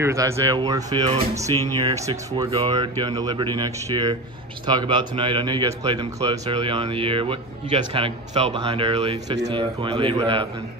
Here with Isiah Warfield, senior, 6'4 guard, going to Liberty next year. Just talk about tonight. I know you guys played them close early on in the year. What you guys kind of fell behind early, 15 Yeah, point I lead. mean, What happened?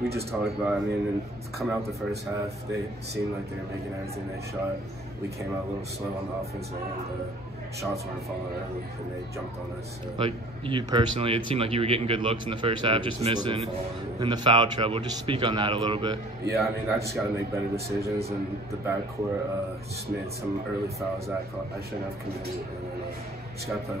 We just talked about. it. I mean, coming out the first half, they seemed like they were making everything they shot. We came out a little slow on the offensive end. Uh, shots weren't falling early, and they jumped on us. So. Like you personally, it seemed like you were getting good looks in the first half, just Just missing, falling, yeah. and the foul trouble. Just speak on that a little bit. Yeah, I mean, I just got to make better decisions, and the backcourt uh, just made some early fouls that I, caught, I shouldn't have committed, and uh, just got to play a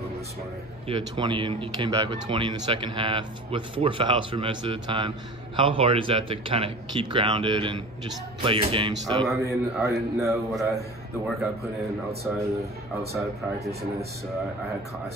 little bit smarter. You had 20, and you came back with 20 in the second half with four fouls for most of the time. How hard is that to kind of keep grounded and just play your game still? Um, I mean, I didn't know what I the work I put in outside of the, outside of practice and this. So I, I had I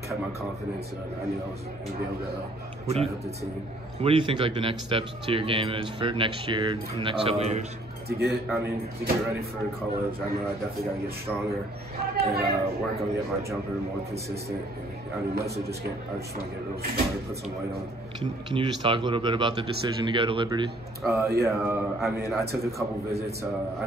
kept my confidence. And I knew I was going to be able to What do you- help the team. what do you think like the next steps to your game is for next year, next couple Uh, years? To get, I mean, to get ready for college, I know I definitely got to get stronger and uh, work on get my jumper more consistent. And, I mean, mostly just get, I just want to get real strong, put some weight on. Can, can you just talk a little bit about the decision to go to Liberty? Uh, yeah, uh, I mean, I took a couple visits. Uh, I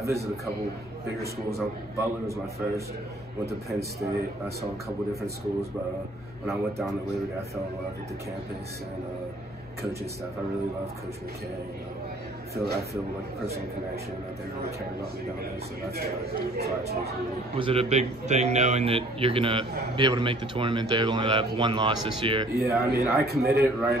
visited a couple bigger schools. Uh, Butler was my first. Went to Penn State. I saw a couple different schools, but uh, when I went down to Liberty, I fell in love with the campus and uh, coaching staff. I really love Coach McKay. And, uh, feel I feel like a personal connection that they really care about me down there. So that's why, that's why I chose. Was it a big thing knowing that you're gonna be able to make the tournament? They only have one loss this year. Yeah, I mean, I committed right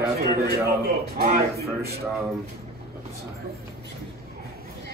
after they uh, won their first. Um.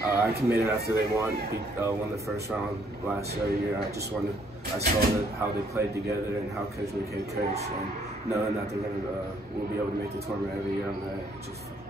Uh, I committed after they won uh, won the first round last uh, year. I just wanted. I saw that how they played together and how Coach McKay coached, and knowing that they're gonna uh, will be able to make the tournament every year on that, it just uh,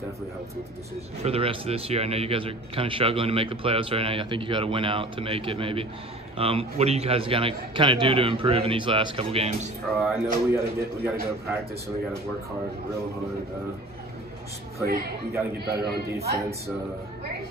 definitely helped with the decision. For the rest of this year, I know you guys are kind of struggling to make the playoffs right now. I think you got to win out to make it, maybe. Um, what are you guys gonna kind of do to improve in these last couple games? Uh, I know we gotta get we gotta go to practice and we gotta work hard, real hard. Uh, play. We gotta get better on defense. Uh,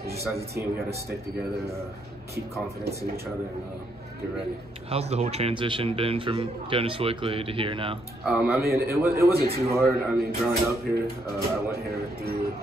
just as a team, we gotta stick together, uh, keep confidence in each other, and uh, get ready. How's the whole transition been from going to Sewickley to here now? Um, I mean, it was it wasn't too hard. I mean, growing up here, uh, I went here through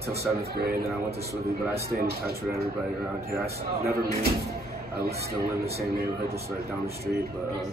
till seventh grade, and then I went to Sewickley, but I stayed in touch with everybody around here. I never moved. I was still in the same neighborhood, just right down the street, but. Uh,